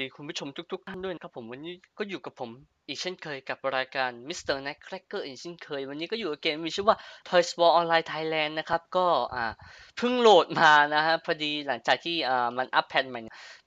ดีคุณผู้ชมทุกๆท่านด้วยครับผมวันนี้ก็อยู่กับผมอีกเช่นเคยกับรายการ Mr. n e t Cracker อีกเช่นเคย วันนี้ก็อยู่กับเกมมีชื่อว่า Toy Sport Online Thailand นะครับก็อ่าเพิ่งโหลดมานะฮะพอดีหลังจากที่อ่ามันอัปแพทใหม่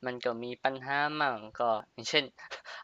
มันก็มีปัญหามั่งก็อย่างเช่น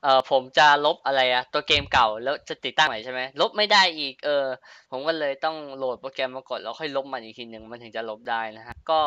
เอ่อผมจะลบอะไรอะตัวเกมเก่าแล้วจะติดตั้งใหม่ใช่ไหมลบไม่ได้อีกเออผมก็เลยต้องโหลดโปรแกรมมาก่อนแล้วค่อยลบมันอีกทีหนึ่งมันถึงจะลบได้นะฮะก็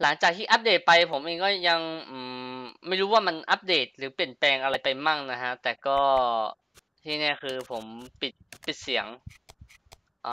หลังจากที่อัปเดตไปผมเองก็ยังไม่รู้ว่ามันอัปเดตหรือเปลี่ยนแปลงอะไรไปมั่งนะฮะ แต่ก็ที่นี่คือผมปิดปิดเสียงเอ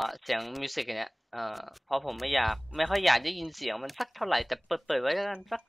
อเสียงมิวสิกเนี้ยเออเพราะผมไม่อยากไม่ค่อยอยากได้ยินเสียงมันสักเท่าไหร่แต่เปิดเปิดไว้แล้วกันสัก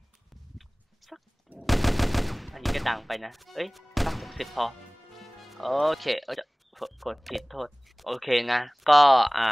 สัก อันนี้ก็ดังไปนะ เอ้ยสักหกสิบพอ โอเค เออจะกดผิดโทษ โอเคนะ ก็อ่า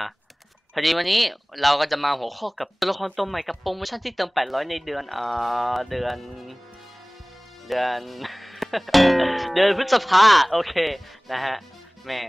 พอดีวันนี้เราก็จะมาหัวข้อกับตัวละครตัวใหม่กับโปรโมชั่นที่เติม 800 ในเดือนอ่าเดือน เดือน เดือนพฤษภาโอเคนะฮะแม่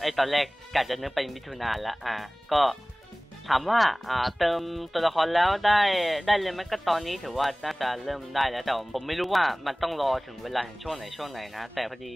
ไอตอนแรกกะจะนึกไปมิถุนานล้วอ่า ก็ถามว่าอ่าเติมตัวละครแล้วได้ได้เลยไหมก็ตอนนี้ถือว่าน่าจะเริ่มได้แล้วแต่ผมไม่รู้ว่ามันต้องรอถึงเวลาถึงช่วงไหนช่วงไหนนะ แต่พอดี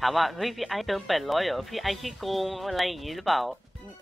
ถามว่าเฮ้ยพี่ไอเติม 800เหรอพี่ไอขี้โกงอะไรอย่างนี้หรือเปล่า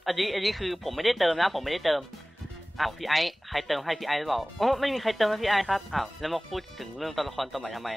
อันนี้อันนี้คือผมไม่ได้เติมนะ ผมไม่ได้เติมอ้าวพี่ไอใครเติมให้พี่ไอหรือเปล่าโอ้ไม่มีใครเติมให้พี่ไอครับอ้าวแล้วมาพูดถึงเรื่องตัวละครตัวใหม่ทำไม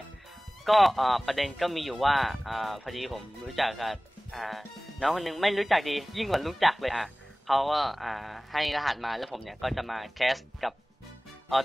ก็ประเด็นก็มีอยู่ว่าอพอดีผมรู้จักกับน้องคนนึงไม่รู้จักดี ยิ่งกว่ารู้จักเลยอะเขาก็ให้รหัสมาแล้วผมเนี่ยก็จะมาแคสกับ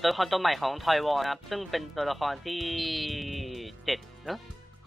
ตัวละครตัวใหม่ของทอยวอลนะครับ ซึ่งเป็นตัวละครที่เจ็ดเนอะ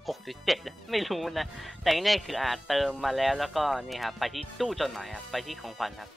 หกหรือเจ็ดไม่รู้นะ แต่นี่คืออ่าเติมมาแล้วแล้วก็นี่ครับไปที่ตู้จดหมายครับไปที่ของขวัญครับ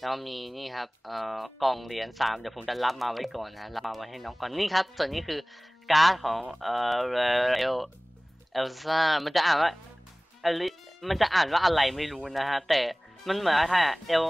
แล้วมีนี่ครับเอ่อกล่องเหรียญสามเดี๋ยวผมจะรับมาไว้ก่อนนะรับมาไว้ให้น้องก่อนนี่ครับ ส่วนนี้คือการ์ดของเอ่อเอลเอลซ่ามันจะอ่านว่าเอลิมันจะอ่านว่าอะไรไม่รู้นะฮะ แต่มันเหมือนอะไรเอล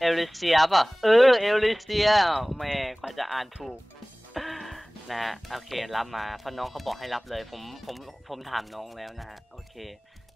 เอลิเซียป่ะ เออ เอลิเซียแม่กว่าจะอ่านถูก นะฮะโอเครับมาเพราะน้องเขาบอกให้รับเลย ผมผมผมถามน้องแล้วนะฮะโอเค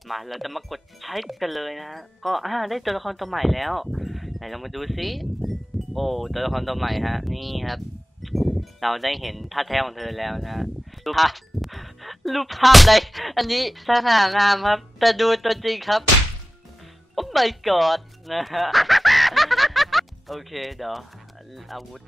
มาเราจะมากดใช้กันเลยนะฮะก็อ่าได้ตัวละครตัวใหม่แล้วไหนเรามาดูซิโอ้ตัวละครตัวใหม่ฮะ นี่ครับ เราได้เห็นท่าแท้ของเธอแล้วนะรูปภาพรูปภาพใดอันนี้สง่างามครับ แต่ดูตัวจริงครับโอ้ my god นะฮะโอเคเดี๋ยวอาวุธ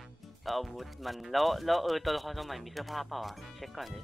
อาวุธมันแล้วแล้วเออตัวละครตัวใหม่มีเสื้อผ้าเปล่าอะเช็คก่อนดิ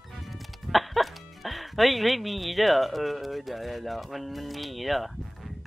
เฮ้ยไม่มีเด้อเออเออเดี๋ยวเดี๋ยวมันมันมีเด้อ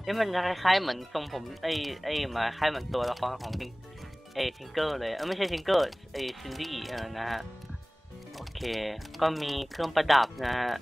เอ้มันคล้ายๆเหมือนทรงผมไอ้ไอ้มาคล้ายเหมือนตัวละครของไอ้ทิงเกอร์เลยเออไม่ใช่ทิงเกอร์ไอ้ซินดี้เออนะฮะโอเค ก็มีเครื่องประดับนะฮะ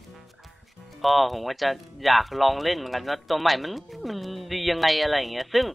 ก็ผมก็จะอยากลองเล่นเหมือนกันว่าตัวใหม่มันมันดียังไงอะไรอย่างเงี้ยซึ่ง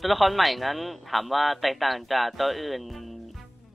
ตัวละครใหม่นั้นถามว่าแตกต่างจากตัวอื่น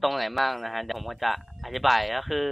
ตรงไหนบ้างนะฮะเดี๋ยวผมก็จะอธิบายก็คือ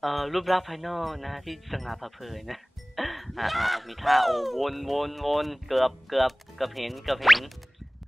เอ่อรูปลักษณ์ภายนอกนะที่สง่าผ่าเผยนะอ่ามีท่าโอวนวนวนเกือบเกือบเกือบเห็นเกือบเห็น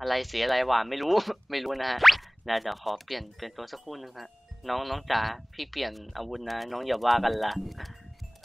อะไรเสียอะไรหวานไม่รู้ไม่รู้นะฮะนะเดี๋ยวขอเปลี่ยนเปลี่ยนตัวสักครู่นึงฮะน้องน้องจ๋าพี่เปลี่ยนอาวุธนะ น้องอย่าว่ากันละ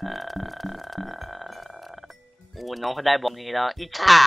อ่อโอ้น้องเขาได้บอมนี้แล้ว อิจฉา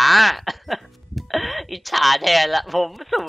อิจฉาแทนละ ผมสุ่ม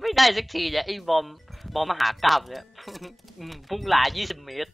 ไม่ได้สักทีเนี่ยไอ้บอม บอมมหากราบเนี่ยพุ่งหลายยี่สิบเมตร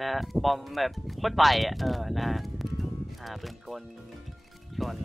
นะบอมแบบโคตรไปอะเออนะอ่าปืนกลส่วน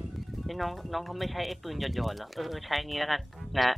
ไอ้น้องน้องเขาไม่ใช้ไอ้ปืนหยดๆหรอเออใช้นี้แล้วกันนะ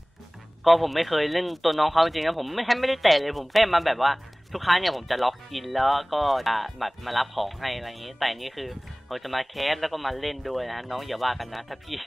ก็ผมไม่เคยเล่นตัวน้องเขาจริงๆนะผมไม่แค่ไม่ได้แตะเลยผมแค่มาแบบว่าทุกครั้งเนี่ยผมจะล็อกอินแล้วก็จะแบบมารับของให้อะไรอย่างนี้ แต่นี่คือเราจะมาแคสแล้วก็มาเล่นด้วยนะน้องอย่าว่ากันนะ ถ้าพี่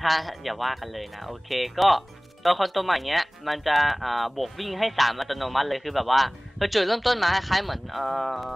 ถ้าอย่าว่ากันเลยนะ โอเคก็ ตัวคนตัวใหม่เนี้ยมันจะอ่าบวกวิ่งให้สามอัตโนมัติเลยคือแบบว่าคือจุดเริ่มต้นมาคล้ายเหมือนเอ่อ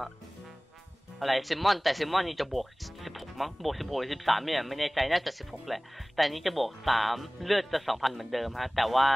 อะไรซิมมอนแต่ซิมมอนนี่จะบวก16มั้งบวก16 13เนี่ยไม่แน่ใจน่าจะ16แหละ แต่นี้จะบวก3เลือดจะ2,000เหมือนเดิมฮะ แต่ว่า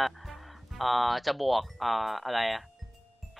อ่าจะบวกอ่าอะไรอะ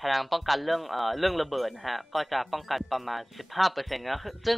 พลังป้องกันเรื่องเอ่อเรื่องระเบิดนะฮะก็จะป้องกันประมาณ15%นะซึ่ง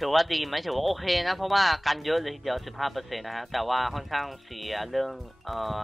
ถือว่าดีไหมถือว่าโอเคนะ เพราะว่ากันเยอะเลยทีเดียว 15%นะฮะ แต่ว่าค่อนข้างเสียเรื่องเอ่อ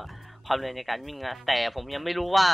ความเร็วในการวิ่งนะแต่ผมยังไม่รู้ว่า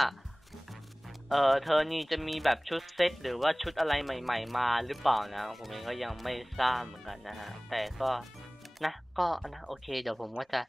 เอ่อเธอนี่จะมีแบบชุดเซตหรือว่าชุดอะไรใหม่ ๆ มาหรือเปล่านะ ผมเองก็ยังไม่ทราบเหมือนกันนะฮะ แต่ก็นะก็นะโอเค เดี๋ยวผมก็จะ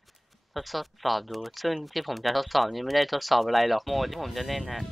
ทดสอบดู ซึ่งที่ผมจะทดสอบนี้ไม่ได้ทดสอบอะไรหรอกโหมดที่ผมจะเล่นฮะ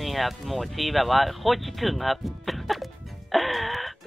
นี่ครับโหมดที่แบบว่าโคตรคิดถึงครับ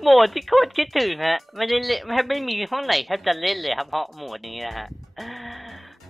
โหมดที่โคตรคิดถึงฮะไม่ได้เล่นไม่ไม่มีห้องไหนแทบจะเล่นเลยครับเพราะโหมดนี้นะฮะ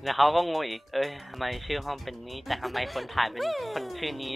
แล้วเขาก็งงอีก เอ้ยทำไมชื่อห้องเป็นนี้ แต่ทำไมคนถ่ายเป็นคนชื่อนี้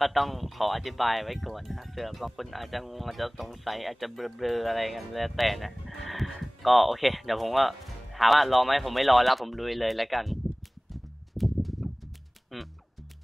ก็ต้องขออธิบายไว้ก่อนนะเผื่อบางคนอาจจะงงอาจจะสงสัยอาจจะเบลอๆอะไรกันแล้วแต่นะ ก็โอเค เดี๋ยวผมก็ถามว่ารอไหมผมไม่รอแล้วผมลุยเลยแล้วกัน อืม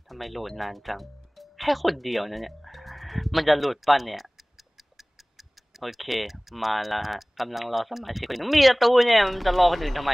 ทำไมโหลดนานจัง แค่คนเดียวนะเนี่ย มันจะหลุดปั้นเนี่ย โอเค มาแล้วฮะกำลังรอสมาชิกคนหนึงมีประตูเนี่ยมันจะรอคนอื่นทำไม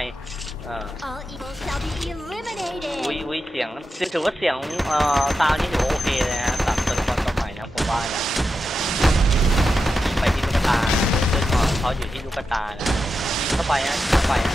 เออ All evil shall be eliminated. อุ้ยอุ้ยเสียงถือว่าเสียงเอ่อซาวนี่ถือว่าโอเคเลยนะตัดตัวละครตัวใหม่นะผมว่านะไปที่ลูกตาเพื่อนของเขาอยู่ที่ลูกตานะยิงเข้าไปนะยิงเข้าไปนะ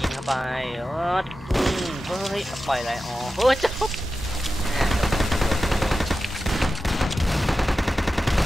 ยิงเข้าไปเอออืมเฮ้ยปล่อยอะไรอ๋อเฮ้ยจบ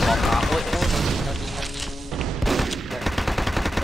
บอกมาโอ้ย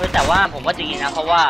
ฮ้ยแต่ว่าผมว่าจริงๆนะเพราะว่า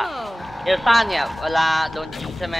เอลซ่าเนี่ยเวลาโดนยิงใช่ไหม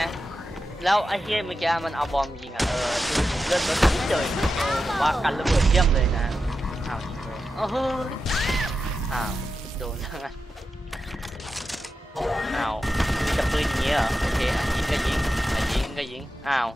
แล้วไอ้เฮียเมื่อกี้มันเอาบอมยิงอะเออเลือดรถนิดเดียวเองเออผมว่ากันระเบิดเยี่ยมเลยนะอ้าวยิงเลยเออเฮ้ยอ้าวโดนทั้งนั้นอ้าวมีแต่ปืนอย่างเงี้ยเหรอโอเคยิงก็ยิงยิงก็ยิงอ้าว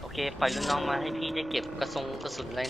โอเคปล่อยลูกน้องมาให้พี่ได้เก็บกระสุนกระสุนอะไร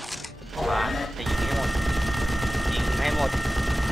มาจะยิงให้หมดยิงให้หมด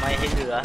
ไม่ให้เหลือ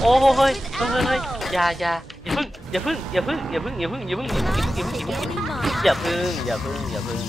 โอ้โหเฮ้ยเฮ้ยเฮ้ยอย่าอย่าอย่าพึ่งอย่าพึ่งอย่าพึ่งอย่าพึ่งอย่าพึ่งอย่าพึ่งอย่าพึ่งอย่าพึ่งอย่าพึ่งอย่าพึ่งอย่าพึ่งอย่าพึ่ง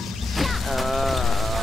เออ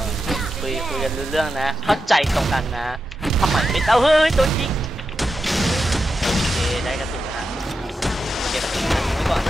คุยคุยกันรู้เรื่องนะ เข้าใจตรงกันนะทำไมไม่เอาเฮ้ยโดนยิงโอเคได้กระสุนนะเก็บกระสุนไว้ก่อน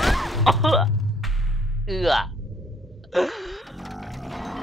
เออเอือ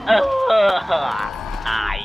เออตาย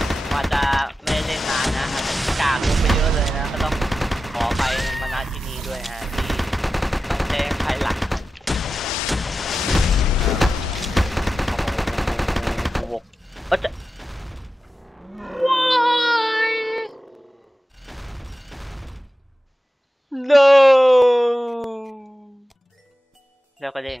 แล้วก็เด้ง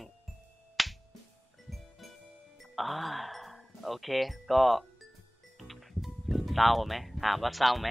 อ่าโอเค ก็เศร้าไหมถามว่าเศร้าไหม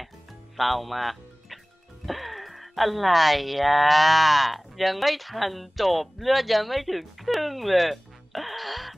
เศร้ามาก อะไรอะ ยังไม่ทันจบเลือดยังไม่ถึงครึ่งเลย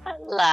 อะไร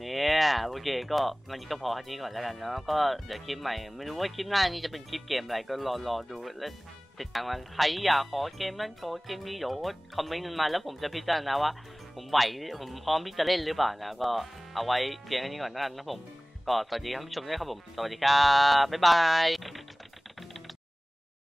เนี่ยโอเคก็มันนี้ก็พอแค่นี้ก่อนแล้วกันเนาะก็เดี๋ยวคลิปใหม่ ไม่รู้ว่าคลิปหน้านี้จะเป็นคลิปเกมอะไรก็รอรอดูแล้วติดตามมันใครอยากขอเกมนั้นขอเกมนี้เดี๋ยวคอมเมนต์กันมาแล้วผมจะพิจารณาว่า ผมไหวผมพร้อมที่จะเล่นหรือเปล่านะก็เอาไว้เพียงแค่นี้ก่อนแล้วกันนะผมก็สวัสดีท่านผู้ชมด้วยครับผม สวัสดีครับบ๊ายบาย